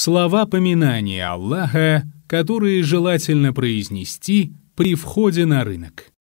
Слова поминания Аллаха, которые желательно произнести при входе на рынок.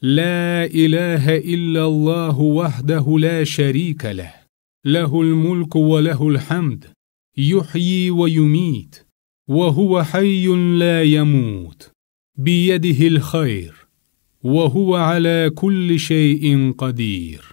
«Ля иляха илляллаху вахдаху ля шарика ля, лахуль мульку ва лахуль хамд, юхьи ва юмит, ва хуа хайюн ля ямут, биядихи хайр, ва хуа аля кулли шейин кадир».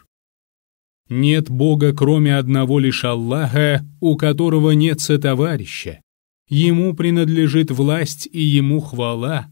Нет Бога, кроме одного лишь Аллаха, у которого нет сотоварища. Ему принадлежит власть и ему хвала.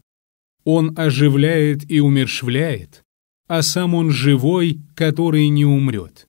Он оживляет и умершвляет, а сам он живой, который не умрет.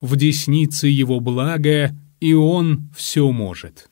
В деснице его благо, и он все может.